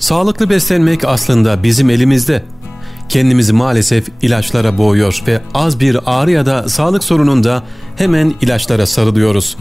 Sağlıklı beslenmek aslında bizim elimizde. Kendimizi maalesef ilaçlara boğuyor ve az bir ağrı ya da sağlık sorununda hemen ilaçlara sarılıyoruz.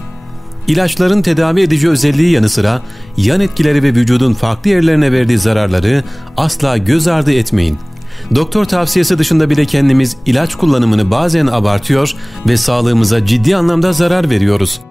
İlaçların tedavi edici özelliği yanı sıra yan etkileri ve vücudun farklı yerlerine verdiği zararları asla göz ardı etmeyin. Doktor tavsiyesi dışında bile kendimiz ilaç kullanımını bazen abartıyor ve sağlığımıza ciddi anlamda zarar veriyoruz.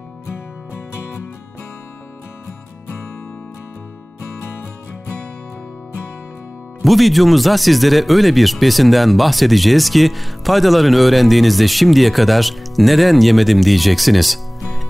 Bu videomuzda sizlere öyle bir besinden bahsedeceğiz ki faydalarını öğrendiğinizde şimdiye kadar neden yemedim diyeceksiniz.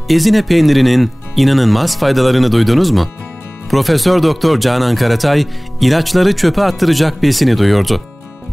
Ezine peynirinin inanılmaz faydalarını duydunuz mu? Profesör Doktor Canan Karatay ilaçları çöpe attıracak besini duyurdu.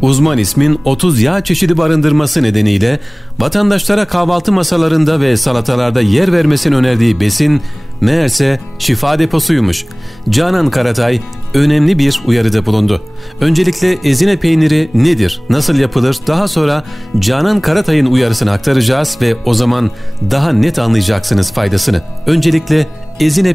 Uzman ismin 30 yağ çeşidi barındırması nedeniyle vatandaşlara kahvaltı masalarında ve salatalarda yer vermesini önerdiği besin meğerse şifa deposuymuş. Canan Karatay önemli bir uyarıda bulundu. Öncelikle ezine peyniri nedir, nasıl yapılır daha sonra Canan Karatay'ın uyarısını aktaracağız ve o zaman daha net anlayacaksınız faydasını. Öncelikle ezine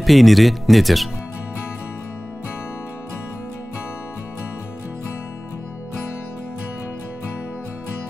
peyniri nedir?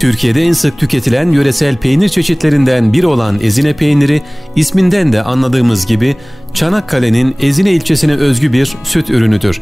Türkiye'de en sık tüketilen yöresel peynir çeşitlerinden biri olan ezine peyniri isminden de anladığımız gibi Çanakkale'nin Ezine ilçesine özgü bir süt ürünüdür.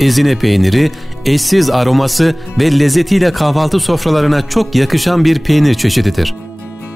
Ezine peyniri eşsiz aroması ve lezzetiyle kahvaltı sofralarına çok yakışan bir peynir çeşididir.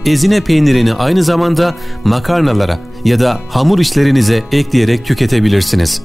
Ezine peynirini aynı zamanda makarnalara ya da hamur işlerinize ekleyerek tüketebilirsiniz.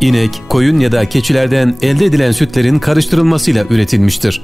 İnek, koyun ya da keçilerden elde edilen sütlerin karıştırılmasıyla üretilmiştir.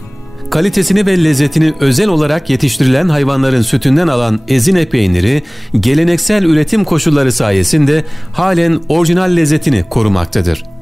Kalitesini ve lezzetini özel olarak yetiştirilen hayvanların sütünden alan ezine peyniri geleneksel üretim koşulları sayesinde halen orijinal lezzetini korumaktadır.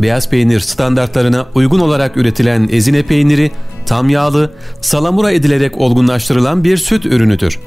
Beyaz peynir standartlarına uygun olarak üretilen ezine peyniri tam yağlı, salamura edilerek olgunlaştırılan bir süt ürünüdür.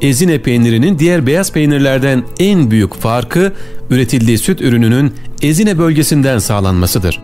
Ezine peynirinin diğer beyaz peynirlerden en büyük farkı üretildiği süt ürününün ezine bölgesinden sağlanmasıdır.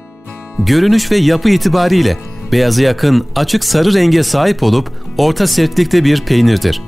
Görünüş ve yapı itibariyle beyaza yakın açık sarı renge sahip olup orta sertlikte bir peynirdir.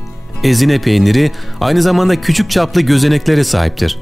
Ezine peyniri aynı zamanda küçük çaplı gözeneklere sahiptir.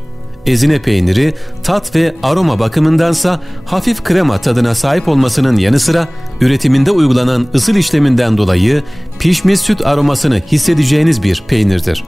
Ezine peyniri tat ve aroma bakımındansa hafif krema tadına sahip olmasının yanı sıra üretiminde uygulanan ısıl işleminden dolayı pişmiş süt aromasını hissedeceğiniz bir peynirdir.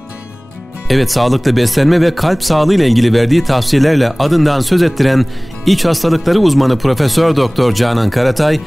Evet sağlıklı beslenme ve kalp sağlığı ile ilgili verdiği tavsiyelerle adından söz ettiren iç hastalıkları uzmanı Profesör Doktor Canan Karatay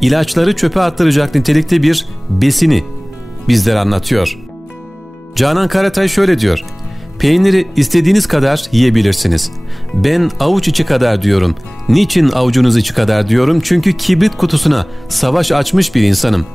ilaçları çöpe attıracak nitelikte bir besini bizlere anlatıyor. Canan Karatay şöyle diyor. Peyniri istediğiniz kadar yiyebilirsiniz. Ben avuç içi kadar diyorum. Niçin avucunuz içi kadar diyorum? Çünkü kibrit kutusuna savaş açmış bir insanım.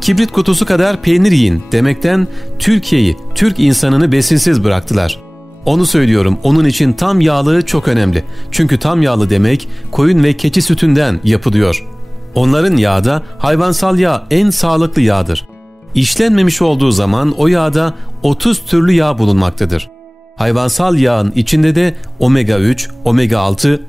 Kibrit kutusu kadar peynir yiyin demekten Türkiye'yi, Türk insanını besinsiz bıraktılar. Onu söylüyorum. Onun için tam yağlı çok önemli. Çünkü tam yağlı demek koyun ve keçi sütünden yapılıyor. Onların yağı da hayvansal yağ en sağlıklı yağdır. İşlenmemiş olduğu zaman o yağda 30 türlü yağ bulunmaktadır. Hayvansal yağın içinde de omega 3, omega 6,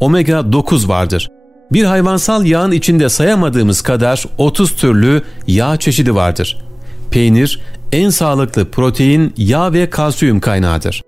omega 9 vardır. Bir hayvansal yağın içinde sayamadığımız kadar 30 türlü yağ çeşidi vardır. Peynir en sağlıklı protein, yağ ve kalsiyum kaynağıdır.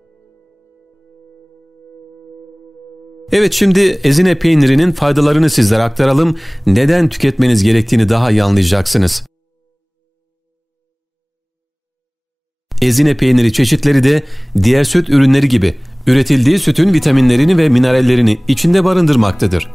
Evet şimdi ezine peynirinin faydalarını sizlere aktaralım. Neden tüketmeniz gerektiğini daha iyi anlayacaksınız. Ezine peyniri çeşitleri de diğer süt ürünleri gibi üretildiği sütün vitaminlerini ve minerallerini içinde barındırmaktadır.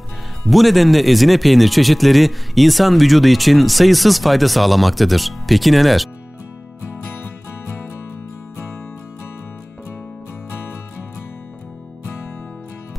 Bu nedenle ezine peynir çeşitleri insan vücudu için sayısız fayda sağlamaktadır. Peki neler?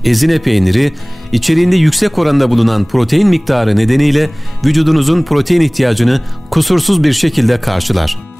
Ezine peyniri içeriğinde yüksek oranda bulunan protein miktarı nedeniyle vücudunuzun protein ihtiyacını kusursuz bir şekilde karşılar.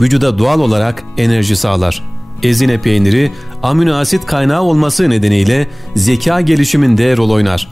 Vücuda doğal olarak enerji sağlar. Ezine peyniri amino asit kaynağı olması nedeniyle zeka gelişiminde rol oynar.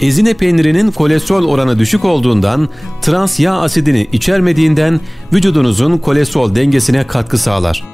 Ezine peynirinin kolesterol oranı düşük olduğundan trans yağ asidini içermediğinden vücudunuzun kolesterol dengesine katkı sağlar.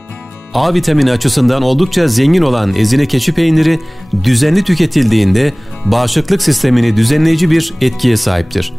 A vitamini açısından oldukça zengin olan ezine keçi peyniri düzenli tüketildiğinde bağışıklık sistemini düzenleyici bir etkiye sahiptir.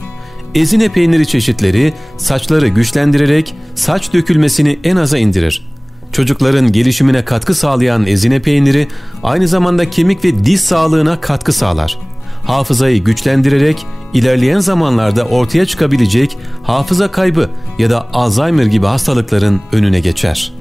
Ezine peyniri çeşitleri saçları güçlendirerek saç dökülmesini en aza indirir. Çocukların gelişimine katkı sağlayan ezine peyniri aynı zamanda kemik ve diz sağlığına katkı sağlar. hafızayı güçlendirerek ilerleyen zamanlarda ortaya çıkabilecek hafıza kaybı ya da Alzheimer gibi hastalıkların önüne geçer.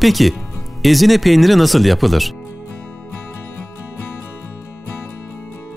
Peki ezine peyniri nasıl yapılır?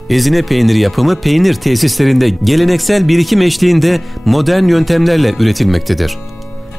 Ezine peyniri yapımı peynir tesislerinde geleneksel birikim eşliğinde modern yöntemlerle üretilmektedir.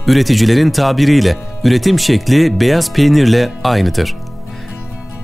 Üreticilerin tabiriyle üretim şekli beyaz peynirle aynıdır.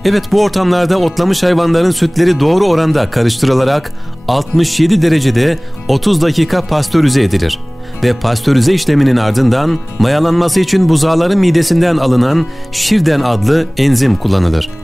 Evet bu ortamlarda otlamış hayvanların sütleri doğru oranda karıştırılarak 67 derecede 30 dakika pastörize edilir ve pastörize işleminin ardından mayalanması için buzağların midesinden alınan şirden adlı enzim kullanılır.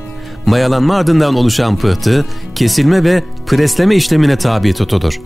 Mayalanma ardından oluşan pıhtı kesilme ve presleme işlemine tabi tutulur.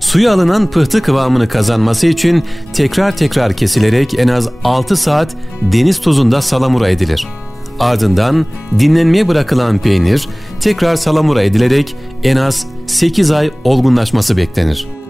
Suya alınan pıhtı kıvamını kazanması için tekrar tekrar kesilerek en az 6 saat deniz tuzunda salamura edilir. Ardından dinlenmeye bırakılan peynir tekrar salamura edilerek en az 8 ay olgunlaşması beklenir.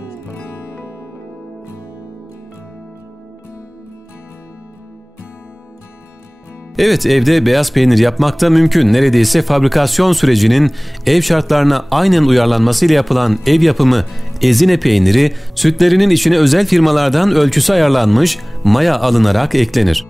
Evet evde beyaz peynir yapmak da mümkün. Neredeyse fabrikasyon sürecinin ev şartlarına aynen uyarlanmasıyla yapılan ev yapımı ezine peyniri sütlerinin içine özel firmalardan ölçüsü ayarlanmış maya alınarak eklenir.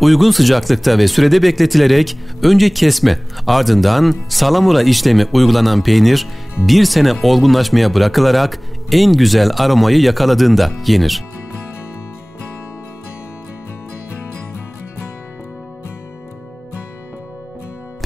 Uygun sıcaklıkta ve sürede bekletilerek önce kesme ardından salamura işlemi uygulanan peynir bir sene olgunlaşmaya bırakılarak en güzel aromayı yakaladığında yenir.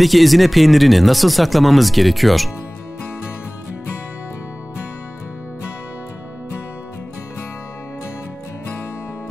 Peki ezine peynirini nasıl saklamamız gerekiyor?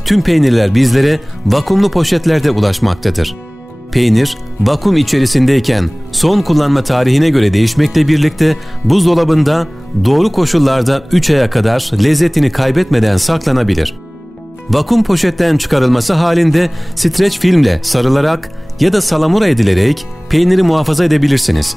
Tüm peynirler bizlere vakumlu poşetlerde ulaşmaktadır. Peynir, vakum içerisindeyken son kullanma tarihine göre değişmekle birlikte buzdolabında doğru koşullarda 3 aya kadar lezzetini kaybetmeden saklanabilir. Vakum poşetten çıkarılması halinde streç filmle sarılarak ya da salamura edilerek peyniri muhafaza edebilirsiniz.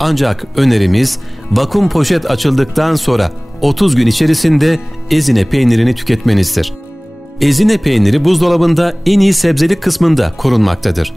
Ancak önerimiz vakum poşet açıldıktan sonra 30 gün içerisinde ezine peynirini tüketmenizdir. Ezine peyniri buzdolabında en iyi sebzelik kısmında korunmaktadır.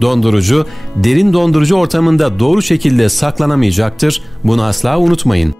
Dondurucu, derin dondurucu ortamında doğru şekilde saklanamayacaktır. Bunu asla unutmayın.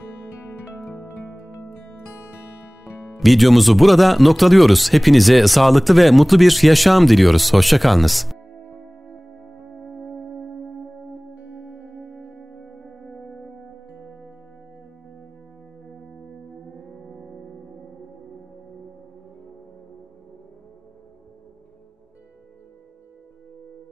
Videomuzu burada noktalıyoruz. Hepinize sağlıklı ve mutlu bir yaşam diliyoruz. Hoşçakalınız.